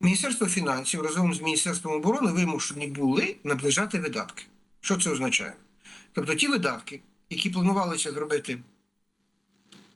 Міністерство фінансів разом з Міністерством оборони вимушені були наближати видатки. Що це означає? Тобто ті видатки, які планувалися зробити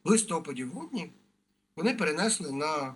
в листопаді, в грудні, вони перенесли на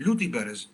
лютий березень.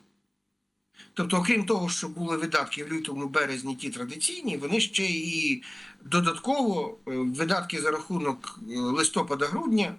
Тобто, окрім того, що були видатки в лютому березні ті традиційні, вони ще і додатково е, видатки за рахунок е, листопада-грудня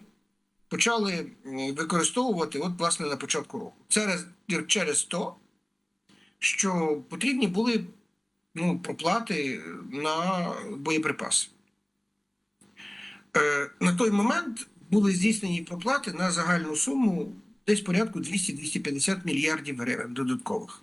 почали е, використовувати от, власне, на початку року. Через, через то, що потрібні були ну, проплати на боєприпаси. Е, на той момент були здійснені проплати на загальну суму десь порядку 200-250 мільярдів гривень додаткових.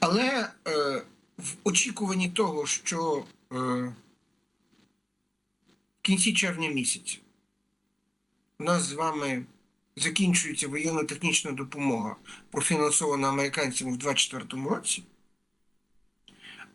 Але е, в очікуванні того, що е, в кінці червня місяця у нас з вами закінчується воєнно-технічна допомога, профінансована американцями в 2024 році,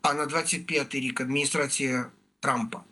а на 25 рік адміністрація Трампа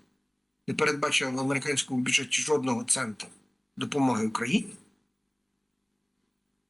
не передбачила в американському бюджеті жодного цента допомоги Україні.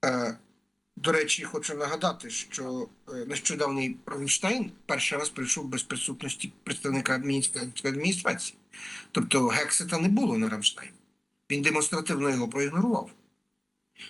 Е, до речі, хочу нагадати, що е, нещодавний Ронштейн перший раз прийшов без присутності представника адміністрації адміністрації. Тобто Гексета не було на Рамштейні. Він демонстративно його проігнорував.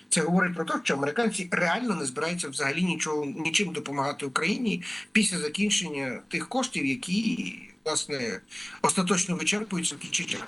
Це говорить про те, що американці реально не збираються взагалі нічого нічим допомагати Україні після закінчення тих коштів, які власне остаточно вичерпуються в кінці червня.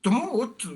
Тому от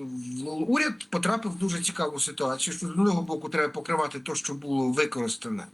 уряд потрапив в дуже цікаву ситуацію, що з одного боку треба покривати те, що було використане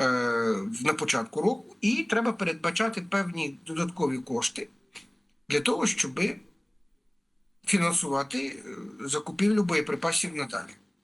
е, на початку року, і треба передбачати певні додаткові кошти для того, щоб фінансувати е, закупівлю боєприпасів надалі.